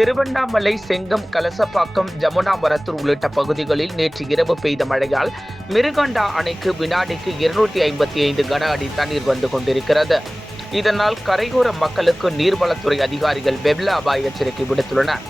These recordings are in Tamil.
திருவண்ணாமலை செங்கம் கலசப்பாக்கம் ஜமுனாமரத்தூர் உள்ளிட்ட பகுதிகளில் நேற்று இரவு பெய்த மழையால் மிருகண்டா அணைக்கு வினாடிக்கு இருநூற்றி ஐம்பத்தி ஐந்து கன அடி தண்ணீர் வந்து கொண்டிருக்கிறது. இதனால் கரையோர மக்களுக்கு நீர்வளத்துறை அதிகாரிகள் வெள்ள அபாய எச்சரிக்கை விடுத்துள்ளனர்.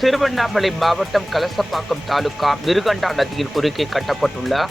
திருவண்ணாமலை மாவட்டம் கலசப்பாக்கம் தாலுகா மிருகண்டா நதியின் குறுக்கே கட்டப்பட்டுள்ள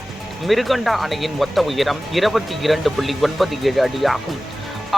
மிருகண்டா அணையின் மொத்த உயரம் இருபத்தி இரண்டு புள்ளி ஒன்பது ஏழு அடியாகும்.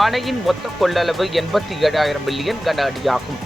அணையின் மொத்த கொள்ளளவு எண்பத்தி ஏழாயிரம் மில்லியன் கன அடியாகும்.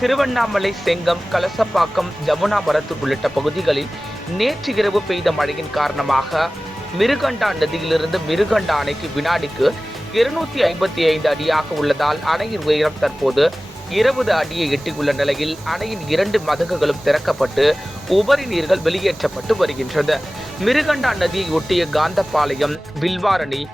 திருவண்ணாமலை செங்கம் கலசப்பாக்கம் ஜமுனா உள்ளிட்ட பகுதிகளில் நேற்று இரவு பெய்த மழையின் காரணமாக மிருகண்டா நதியிலிருந்து மிருகண்டா அணைக்கு வினாடிக்கு இருநூத்தி ஐம்பத்தி ஐந்து அடியாக உள்ளதால் அணையின் உயரம் தற்போது இருபது அடியை எட்டியுள்ள நிலையில் அணையின் இரண்டு மதகுகளும் திறக்கப்பட்டு உபரி நீர்கள் வெளியேற்றப்பட்டு வருகின்றது. மிருகண்டா நதியை ஒட்டிய காந்தபாளையம் வில்வாரணி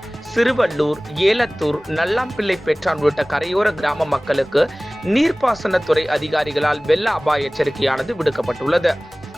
சிறுவள்ளூர் ஏலத்தூர் நல்லாம்பிள்ளை பெற்றான் உள்ளிட்ட கரையோர கிராம மக்களுக்கு நீர்ப்பாசனத்துறை அதிகாரிகளால் வெள்ள அபாய எச்சரிக்கையானது விடுக்கப்பட்டுள்ளது.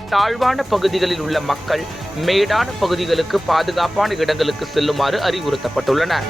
தாழ்வான பகுதிகளில் உள்ள மக்கள் மேடான பகுதிகளுக்கு பாதுகாப்பான இடங்களுக்கு செல்லுமாறு அறிவுறுத்தப்பட்டுள்ளனர்.